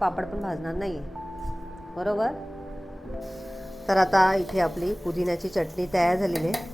पापड पण भाजणार नाही बरोबर? तर आता इथे आपली पुदिन्याची चटणी तयार झालेली आहे.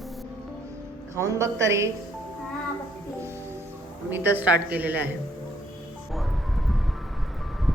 खाऊन बघ तरी. मी तर स्टार्ट केलेलं आहे.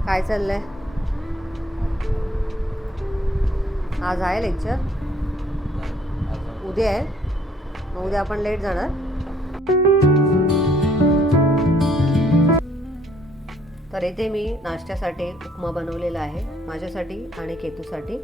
काय चाललंय? आज आहे लेक्चर? उद्या आहे? मग उद्या आपण लेट जाणार. तर इथे मी नाश्त्यासाठी उपमा बनवलेला आहे. माझ्यासाठी आणि केतूसाठी.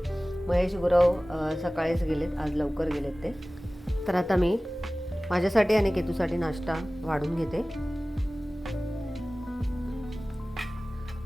महेश गुरव सकाळीच गेलेत. आज लवकर गेलेत ते. तर आता मी माझ्यासाठी आणि केतूसाठी नाश्ता वाढून घेते.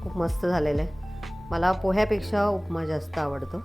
खूप मस्त झालेलं आहे. मला पोह्यापेक्षा उपमा जास्त आवडतो.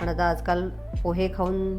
पण आता आजकाल पोहे खाऊन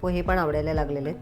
पोहे पण आवडायला लागलेले आहेत.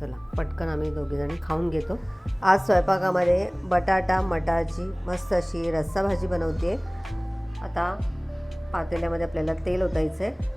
चला पटकन आम्ही दोघीजणी खाऊन घेतो. आज स्वयंपाकामध्ये बटाटा मटारची मस्त अशी रस्सा भाजी बनवते आता पातेल्यामध्ये आपल्याला तेल ओतायचं आहे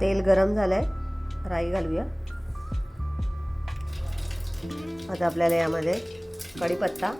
तेल गरम झालं आहे राई घालूया. आता आपल्याला यामध्ये कढीपत्ता.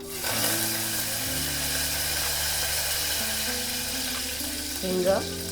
हिंग.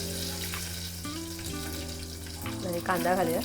आणि कांदा घालूया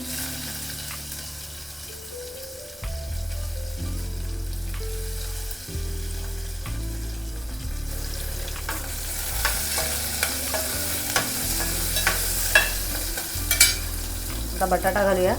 आता बटाटा घालूया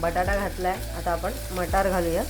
बटाटा घातलाय आता आपण मटार घालूया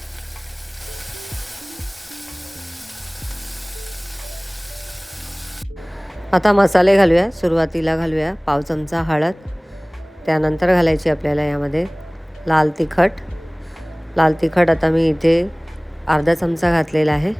आता मसाले घालूया सुरुवातीला घालूया पाव चमचा हळद त्यानंतर घालायची आपल्याला यामध्ये लाल तिखट. लाल तिखट आता मी इथे अर्धा चमचा घातलेला आहे.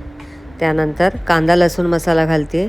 त्यानंतर कांदा लसूण मसाला घालते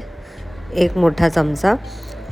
एक मोठा चमचा.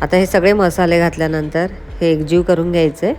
आता हे सगळे मसाले घातल्यानंतर हे एकजीव करून घ्यायचे.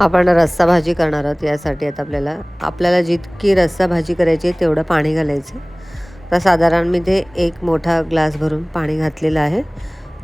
आपण रस्सा भाजी करणार आहोत यासाठी. आता आपल्याला आपल्याला जितकी रस्सा भाजी करायची आहे तेवढं पाणी घालायचं. तर साधारण मी ते एक मोठा ग्लास भरून पाणी घातलेलं आहे.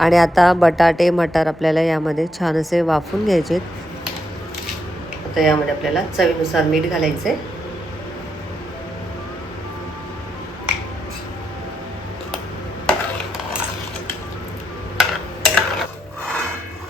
आणि आता बटाटे मटार आपल्याला यामध्ये छान असे वाफून घ्यायचे आता यामध्ये आपल्याला चवीनुसार मीठ घालायचं आहे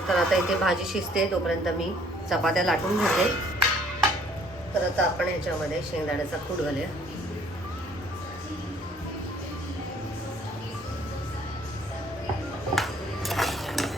तर आता इथे भाजी शिजते तोपर्यंत मी चपात्या लाटून घेते. तर आता आपण याच्यामध्ये शेंगदाण्याचा कूट घालूया.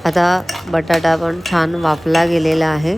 आता बटाटा पण छान वाफला गेलेला आहे.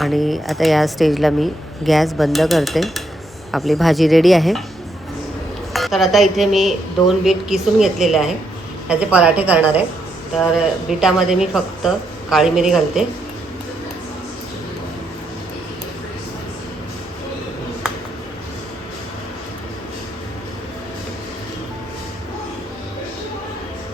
आणि आता या स्टेजला मी गॅस बंद करते. आपली भाजी रेडी आहे. तर आता इथे मी दोन बीट किसून घेतलेले आहे. त्याचे पराठे करणार आहे. तर बीटामध्ये मी फक्त काळी मिरी घालते.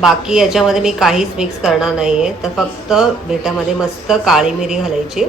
बाकी याच्यामध्ये मी काहीच मिक्स करणार नाही आहे तर फक्त बेटामध्ये मस्त काळी मिरी घालायची.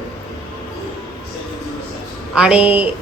आणि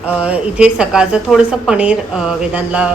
इथे सकाळचं थोडंसं पनीर वेदांला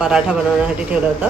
पराठा बनवण्यासाठी ठेवलं होतं.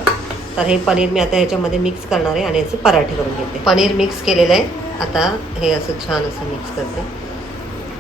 तर हे पनीर मी आता याच्यामध्ये मिक्स करणार आहे आणि याचे पराठे करून घेते. पनीर मिक्स केलेलं आहे. आता हे असं छान असं मिक्स करते.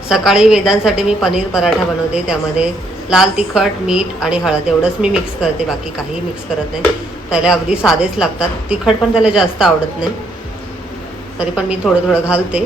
सकाळी वेदांसाठी मी पनीर पराठा बनवते. त्यामध्ये लाल तिखट मीठ आणि हळद एवढंच मी मिक्स करते बाकी काही मिक्स करत नाही. त्याला अगदी साधेच लागतात. तिखट पण त्याला जास्त आवडत नाही. तरी पण मी थोडं थोडं घालते.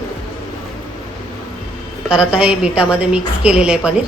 तर आता हे बिटामध्ये मिक्स केलेलं आहे पनीर.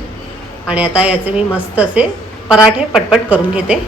आणि आता याचे मी मस्त असे पराठे पटपट करून घेते.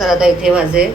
तर आता इथे माझे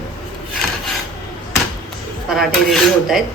पराठे रेडी होत आहेत.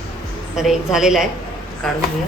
तर एक झालेला आहे. काढून घ्या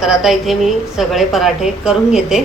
तर आता इथे मी सगळे पराठे करून घेते.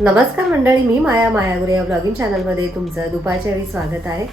नमस्कार मंडळी मी माया मायागुरे या ब्लॉगिंग चॅनलमध्ये तुमचं दुपारच्या वेळी स्वागत आहे.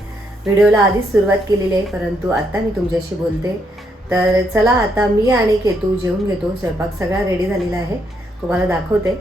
व्हिडिओला आधीच सुरुवात केलेली आहे परंतु आत्ता मी तुमच्याशी बोलते. तर चला आता मी आणि केतू जेवून घेतो. स्वयंपाक सगळा रेडी झालेला आहे. तुम्हाला दाखवते.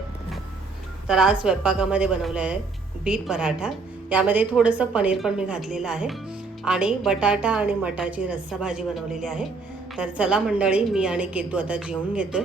तर आज स्वयंपाकामध्ये बनवलं आहे बीट पराठा. यामध्ये थोडंसं पनीर पण मी घातलेलं आहे. आणि बटाटा आणि मटाची रस्सा भाजी बनवलेली आहे. तर चला मंडळी मी आणि केतू आता जेवून घेतोय.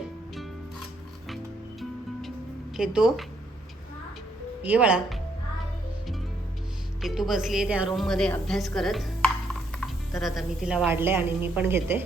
केतू? ये बाळा. तू बसली आहे त्या रूममध्ये अभ्यास करत. तर आता मी तिला वाढले आणि मी पण घेते.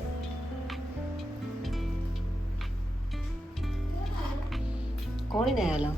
कोणी नाही आलं?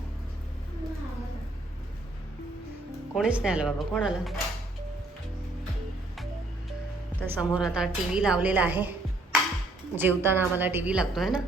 कोणीच नाही आलं बाबा कोण आलं? तर समोर आता टी व्ही लावलेला आहे. जेवताना आम्हाला टी व्ही लागतो आहे ना?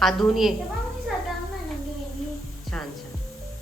हा धुवून ये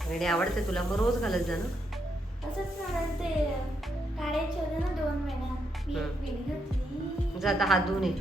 वेणी आवडते तुला? मग रोज घालत जा ना जा आता हात धुवून ये.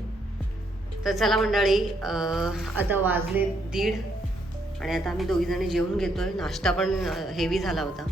तर चला मंडळी अं, आता वाजले दीड आणि आता आम्ही दोघी जणी जेवून घेतोय. नाश्ता पण हेवी झाला होता.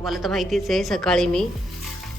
मला तर माहितीच आहे सकाळी मी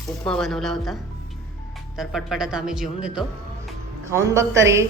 उपमा बनवला होता. तर पटपट आता आम्ही जेवून घेतो. खाऊन बघ तरी.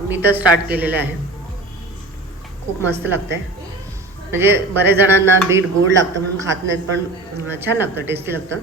मी तर स्टार्ट केलेलं आहे. खूप मस्त लागतंय. म्हणजे बऱ्याच जणांना बीट गोड लागतं म्हणून खात नाहीत पण छान लागतं टेस्टी लागतं.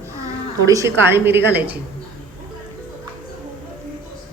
थोडीशी काळी मिरी घालायची.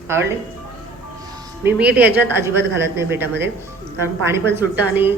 आवडली? मी मीठ याच्यात अजिबात घालत नाही बीटामध्ये कारण पाणी पण सुटतं आणि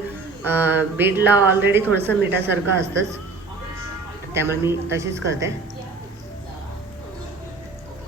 बीटला ऑलरेडी थोडंसं मिठासारखं असतंच. त्यामुळे मी तशीच करते.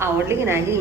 आवडली की नाही?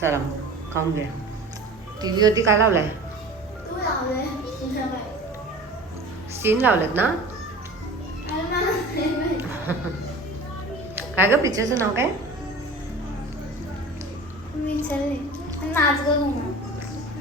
चला खाऊन घ्या. टी व्हीवरती काय लावलाय? सीन लावलेत ना? काय ग पिक्चरचं नाव काय?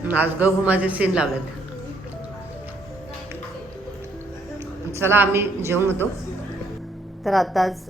नाच ग घुमाचे सीन लावलेत. चला आम्ही जेवून होतो तर आत्ताच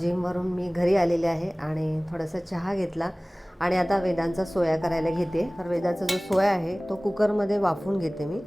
जिमवरून मी घरी आलेले आहे आणि थोडासा चहा घेतला. आणि आता वेदांचा सोया करायला घेते. तर वेदाचा जो सोया आहे तो कुकरमध्ये वाफून घेते मी.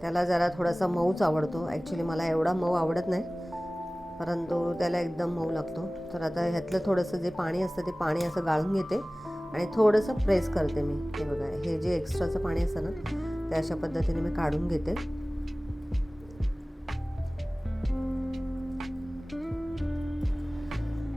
त्याला जरा थोडासा मऊच आवडतो. ॲक्च्युली मला एवढा मऊ आवडत नाही. परंतु त्याला एकदम मऊ लागतो. तर आता ह्यातलं थोडंसं जे पाणी असतं ते पाणी असं गाळून घेते. आणि थोडंसं प्रेस करते मी. हे बघा हे जे एक्स्ट्राचं पाणी असतं ना ते अशा पद्धतीने मी काढून घेते.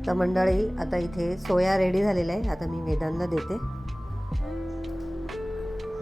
तर मंडळी आता इथे सोया रेडी झालेला आहे. आता मी वेदांना देते.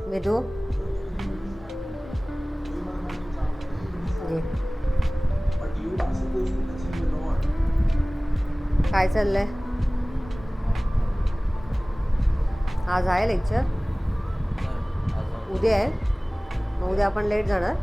वेदू. काय चाललंय? आज आहे लेक्चर उद्या आहे? मग उद्या आपण लेट जाणार?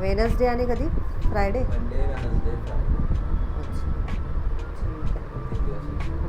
वेनसडे आणि कधी? फ्रायडे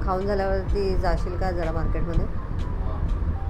खाऊन झाल्यावरती जाशील का जरा मार्केटमध्ये?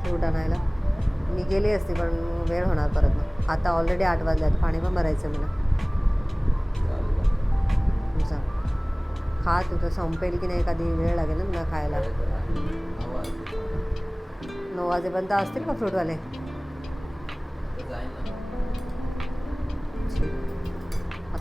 फ्रूट आणायला मी गेली असते पण वेळ होणार परत मग. आता ऑलरेडी आठ वाजल्यात पाणी पण भरायचं मला. जा. खा तुझं संपेल की नाही कधी वेळ लागेल ना तुला खायला. नऊ वाजेपर्यंत. असतील का फ्रूटवाले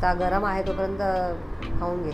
आता गरम आहे तोपर्यंत खाऊन घे.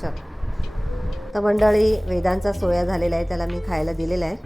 चल. तर मंडळी वेदांचा सोया झालेला आहे त्याला मी खायला दिलेला आहे.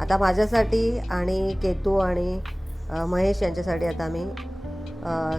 आता माझ्यासाठी आणि केतू आणि महेश यांच्यासाठी आता मी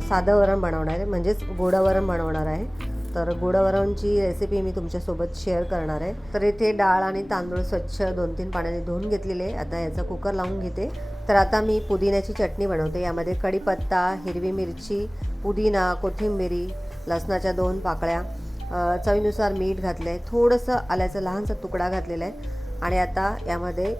साधं वरण बनवणार आहे. म्हणजेच गोडवरण बनवणार आहे. तर गुडवरणची रेसिपी मी तुमच्यासोबत शेअर करणार आहे. तर इथे डाळ आणि तांदूळ स्वच्छ दोन तीन पाण्याने धुवून घेतलेले आहे. आता याचा कुकर लावून घेते. तर आता मी पुदिन्याची चटणी बनवते. यामध्ये कढीपत्ता हिरवी मिरची पुदिना कोथिंबिरी लसणाच्या दोन पाकळ्या चवीनुसार मीठ घातलं आहे थोडंसं आल्याचा लहानसा तुकडा घातलेला आहे. आणि आता यामध्ये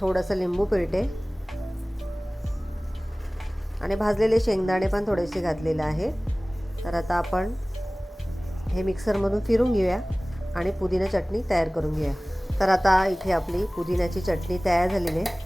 थोडंसं लिंबू पिळते. आणि भाजलेले शेंगदाणे पण थोडेसे घातलेले आहे. तर आता आपण हे मिक्सरमधून फिरून घेऊया आणि पुदिना चटणी तयार करून घेऊया. तर आता इथे आपली पुदिन्याची चटणी तयार झालेली आहे.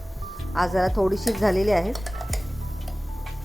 आज जरा थोडीशीच झालेली आहे.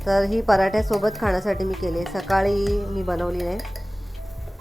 तर ही पराठ्यासोबत खाण्यासाठी मी केले सकाळी मी बनवली नाही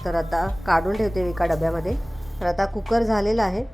तर आता काढून ठेवते एका डब्यामध्ये. तर आता कुकर झालेला आहे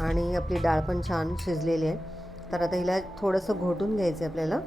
आणि आपली डाळ पण छान शिजलेली आहे. तर आता हिला थोडंसं घोटून घ्यायचं आहे आपल्याला.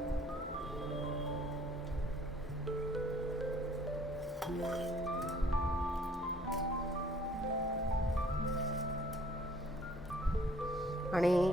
आणि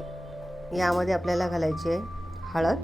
यामध्ये आपल्याला घालायची आहे हळद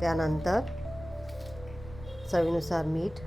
त्यानंतर चवीनुसार मीठ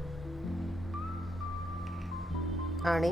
आणि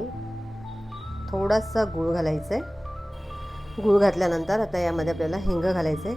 थोडासा गूळ घालायचं. आहे गूळ घातल्यानंतर आता यामध्ये आपल्याला हिंग घालायचं. आहे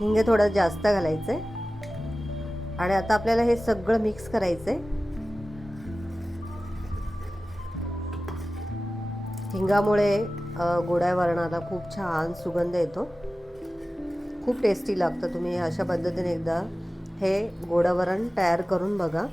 हिंग थोडं जास्त घालायचं. आहे आणि आता आपल्याला हे सगळं मिक्स करायचं. आहे हिंगामुळे गोड्या वरणाला खूप छान सुगंध येतो. खूप टेस्टी लागतं. तुम्ही अशा पद्धतीने एकदा हे गोडावरण तयार करून बघा.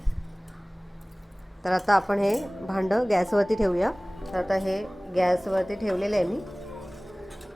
तर आता आपण हे भांडं गॅसवरती ठेवूया. तर आता हे गॅसवरती ठेवलेलं आहे मी.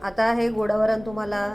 आता हे गोडावरण तुम्हाला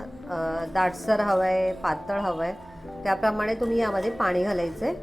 दाटसर हवं आहे पातळ हवं आहे त्याप्रमाणे तुम्ही यामध्ये पाणी घालायचं आहे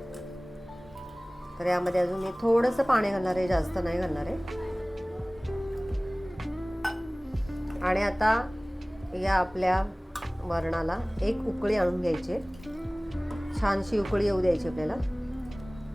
तर यामध्ये अजून मी थोडंसं पाणी घालणार आहे जास्त नाही घालणार आहे. आणि आता या आपल्या वरणाला एक उकळी आणून घ्यायची. छानशी उकळी येऊ द्यायची आपल्याला.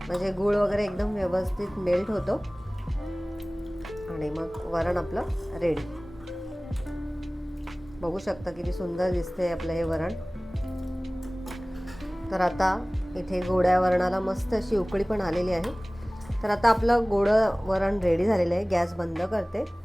म्हणजे गूळ वगैरे एकदम व्यवस्थित मेल्ट होतो. आणि मग वरण आपलं रेडी बघू शकता किती सुंदर दिसते आपलं हे वरण. तर आता इथे गोड्या वरणाला मस्त अशी उकळी पण आलेली आहे. तर आता आपलं गोडं वरण रेडी झालेलं आहे. गॅस बंद करते.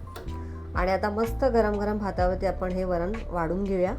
आणि आता मस्त गरम गरम भातावरती आपण हे वरण वाढून घेऊया.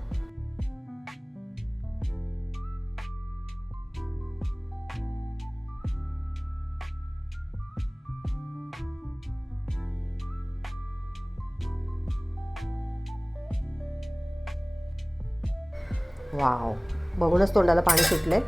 वाव बघूनच तोंडाला पाणी सुटलंय.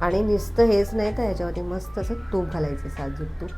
आणि नुसतं हेच नाही तर ह्याच्यावरती मस्त असं तूप घालायचं साजूक तूप.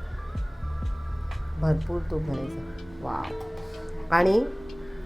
भरपूर तूप घालायचं. वाव. आणि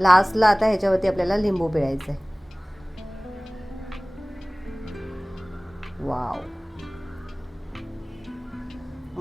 लास्टला आता ह्याच्यावरती आपल्याला लिंबू पिळायचं आहे वाव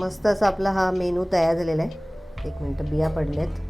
मस्त असा आपला हा मेनू तयार झालेला आहे. एक मिनटं बिया पडल्यात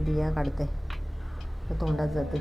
बिया काढते. तर तोंडात जाते.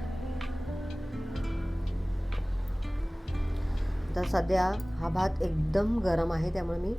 आता सध्या हा भात एकदम गरम आहे त्यामुळे मी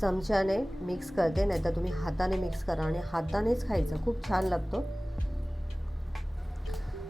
चमच्याने मिक्स करते नाही तर तुम्ही हाताने मिक्स करा आणि हातानेच खायचं. खूप छान लागतो.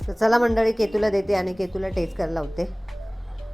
तर चला मंडळी केतूला देते आणि केतूला टेस्ट करायला लावते.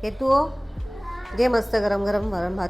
केतू घे मस्त गरम गरम वरण भात.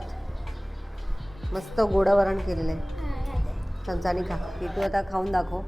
मस्त गोडं वरण केलेलं आहे. चमचाने खा. केतू आता खाऊन दाखव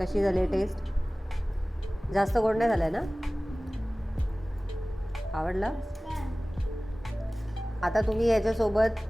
कशी झाली टेस्ट जास्त गोड नाही झालं ना? आवडलं? आता तुम्ही याच्यासोबत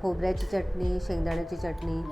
खोबऱ्याची चटणी शेंगदाण्याची चटणी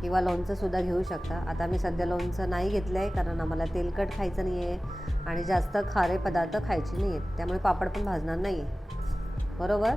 किंवा लोणचंसुद्धा घेऊ शकता. आता मी सध्या लोणचं नाही घेतलं आहे कारण आम्हाला तेलकट खायचं नाही आहे आणि जास्त खारे पदार्थ खायचे नाही आहेत त्यामुळे पापड पण भाजणार नाही आहे बरोबर?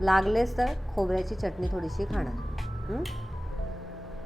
लागलेच तर खोबऱ्याची चटणी थोडीशी खाणार.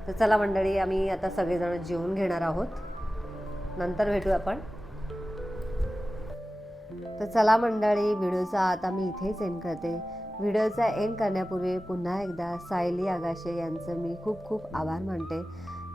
तर चला मंडळी आम्ही आता सगळेजण जेवून घेणार आहोत. नंतर भेटू आपण. तर चला मंडळी व्हिडिओचा आता मी इथेच एंड करते. व्हिडिओचा एंड करण्यापूर्वी पुन्हा एकदा सायली आगाशे यांचं मी खूप खूप आभार मानते.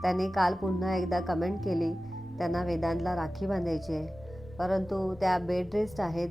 त्यांनी काल पुन्हा एकदा कमेंट केली. त्यांना वेदांतला राखी बांधायची आहे. परंतु त्या बेड रेस्ट आहेत.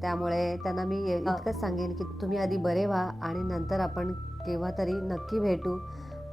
त्यामुळे त्यांना मी इतकंच सांगेन की तुम्ही आधी बरे व्हा आणि नंतर आपण केव्हा तरी नक्की भेटू.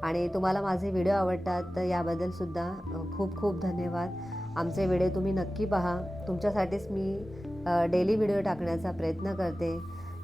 आणि तुम्हाला माझे व्हिडिओ आवडतात तर याबद्दल सुद्धा अ, खूप खूप धन्यवाद. आमचे व्हिडिओ तुम्ही नक्की पहा. तुमच्यासाठीच मी डेली व्हिडिओ टाकण्याचा प्रयत्न करते.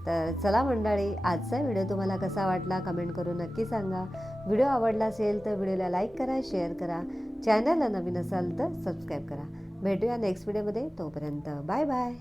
तर चला मंडळी आजचा व्हिडिओ तुम्हाला कसा वाटला कमेंट करून नक्की सांगा. व्हिडिओ आवडला असेल तर व्हिडिओला लाईक करा शेअर करा. चॅनलला नवीन असाल तर सबस्क्राईब करा. भेटूया नेक्स्ट व्हिडिओमध्ये तोपर्यंत बाय बाय